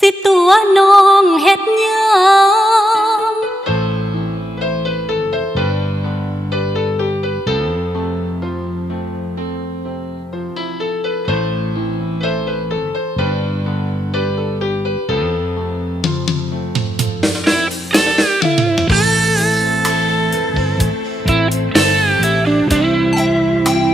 สิตัวน้องเฮ็ดหยัง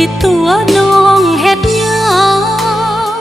สิตัวน้องเฮ็ดหยัง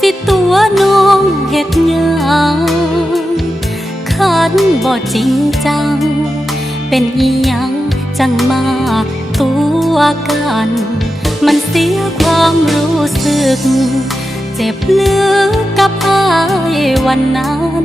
สิตัวน้องเฮ็ดหยังคันบ่จริงจัง เป็นอีหยังจังมาตัวกัน มันเสียความรู้สึก เจ็บลึกกับอายวันนั้น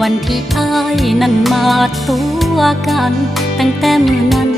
วันที่อายนั้นมาตัวกัน ตั้งแต่มือนั้น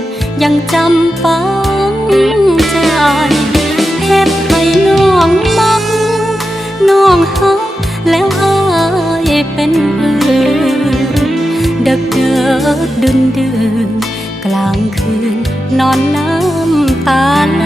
ยังจำไป ดึกเดิกดึนดื่นกลางคืนนอนน้ำตาไหล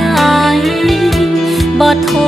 บ่โทร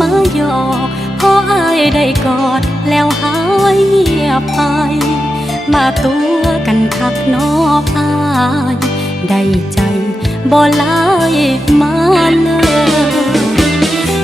มาหยอกพราะอายได้กอดแล้วหายเงียบไป มาตัวกันคักนอกอายได้ใจบ่ลายมาเลย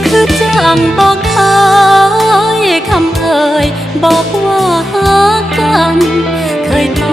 คือจังบอกเคยคำเอ่ยบอก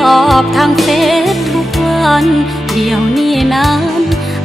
อบทางเฟซทุกวัน เดี๋ยวนี้นั้น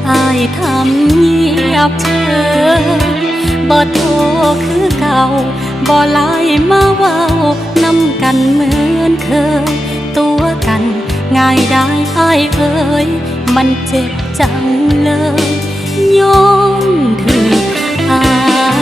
อายทำเงียบเฉยบ่โทรคือเก่าบ่ไลน์มาเว้านำกันเหมือนเคย ตัวกันง่ายได้อายเอ่ยมันเจ็บจังเลยย้อนถืออา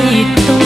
ยตัว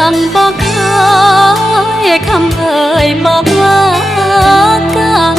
คือจังบอกเคยคำเอ่ยบอกว่ากัน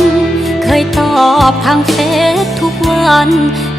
เคยตอบทางเฟซทุกวัน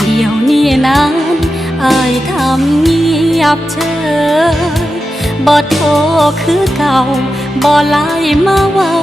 เดี๋ยวนี้นั้นอายทำเงียบเฉยบ่โทรคือเก่าบ่ไลน์มาเว้า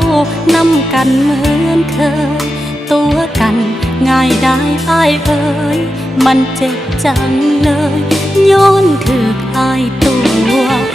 นำกันเหมือนเคย ตัวกันง่ายได้อายเอ่ยมันเจ็บจังเลย ย้อนถึกอายตัว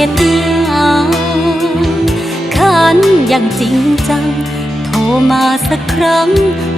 เฮ็ดหยังคันยังจริงจัง โทรมาสักครั้ง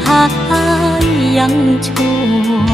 หากอายยังชั่ว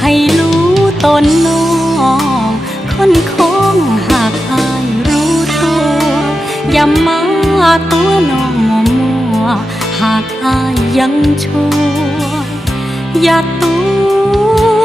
ให้รู้ตนน้องคนคงหากอายรู้ตัว อย่ามาตัวน้องมัวมัว หากอายยังชั่ว อย่าตั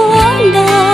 วได้